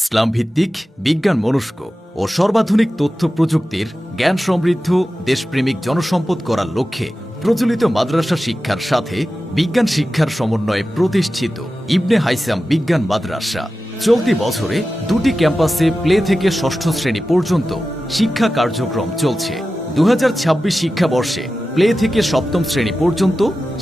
ইসলাম ভিত্তিক বিজ্ঞান মনস্ক ও সর্বাধুনিক তথ্য প্রযুক্তির জ্ঞান সমৃদ্ধ, দেশপ্রেমিক জনসম্পদ করার লক্ষ্যে প্রচলিত মাদ্রাসা শিক্ষার সাথে বিজ্ঞান শিক্ষার সমন্বয়ে প্রতিষ্ঠিত ইবনে হাইসাম বিজ্ঞান মাদ্রাসা। চলতি বছরে দুটি ক্যাম্পাসে প্লে থেকে ষষ্ঠ শ্রেণি পর্যন্ত শিক্ষা কার্যক্রম চলছে। দু হাজার ছাব্বিশ শিক্ষাবর্ষে প্লে থেকে সপ্তম শ্রেণি পর্যন্ত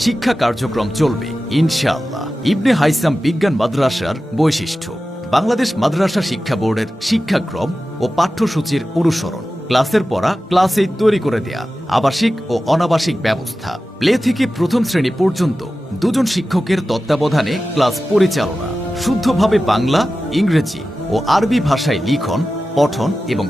শিক্ষা কার্যক্রম চলবে, ইনশাআল্লাহ। ইবনে হাইসাম বিজ্ঞান মাদ্রাসার বৈশিষ্ট্য বাংলাদেশ মাদ্রাসা শিক্ষা বোর্ডের শিক্ষাক্রম ও পাঠ্যসূচির অনুসরণ। ক্লাসের পড়া ক্লাসেই তৈরি করে দেয়া আবাসিক ও অনাবাসিক ব্যবস্থা। প্লে থেকে প্রথম শ্রেণি পর্যন্ত দুজন শিক্ষকের তত্ত্বাবধানে ক্লাস পরিচালনা। শুদ্ধভাবে বাংলা, ইংরেজি ও আরবি ভাষায় লিখন, পঠন এবং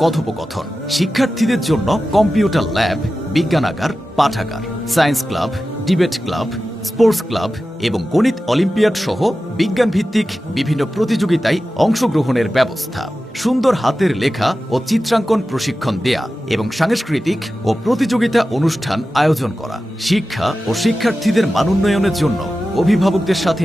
কথোপকথন। শিক্ষার্থীদের জন্য কম্পিউটার ল্যাব, বিজ্ঞানাগার, পাঠাগার, science club debate club, sports club এবং গণিত অলিম্পিয়াড সহ বিজ্ঞান ভিত্তিক বিভিন্ন প্রতিযোগিতায় অংশগ্রহণের ব্যবস্থা। সুন্দর হাতের লেখা ও চিত্রাঙ্কন প্রশিক্ষণ দেয়া এবং সাংস্কৃতিক ও প্রতিযোগিতা অনুষ্ঠান আয়োজন করা। শিক্ষা ও শিক্ষার্থীদের মানোন্নয়নের জন্য অভিভাবকদের সাথে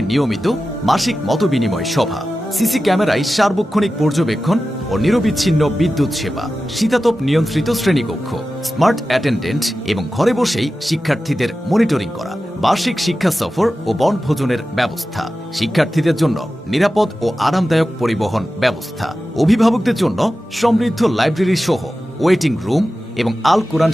নিয়মিত মাসিক মতবিনিময় সভা। সিসি ক্যামেরায় সার্বক্ষণিক পর্যবেক্ষণ ও নিরবিচ্ছিন্ন বিদ্যুৎ সেবা। শীতাতপ নিয়ন্ত্রিত শ্রেণীকক্ষ, স্মার্ট অ্যাটেন্ডেন্ট এবং ঘরে বসেই শিক্ষার্থীদের মনিটরিং করা, বার্ষিক শিক্ষা সফর ও বনভোজনের ব্যবস্থা, শিক্ষার্থীদের জন্য নিরাপদ ও আরামদায়ক পরিবহন ব্যবস্থা, অভিভাবকদের জন্য সমৃদ্ধ লাইব্রেরি সহ ওয়েটিং রুম এবং আল কোরআন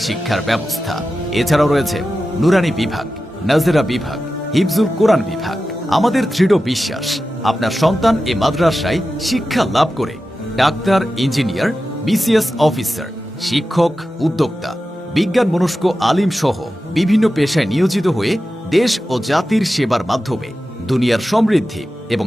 শিক্ষার ব্যবস্থা। এছাড়াও রয়েছে নুরানি বিভাগ, নাজেরা বিভাগ, হিফজুল কোরআন বিভাগ। আমাদের দৃঢ় বিশ্বাস, আপনার সন্তান এ মাদ্রাসায় শিক্ষা লাভ করে ডাক্তার, ইঞ্জিনিয়ার, বিসিএস অফিসার, শিক্ষক, উদ্যোক্তা, বিজ্ঞান মনস্ক আলিম সহ বিভিন্ন পেশায় নিয়োজিত হয়ে দেশ ও জাতির সেবার মাধ্যমে দুনিয়ার সমৃদ্ধি এবং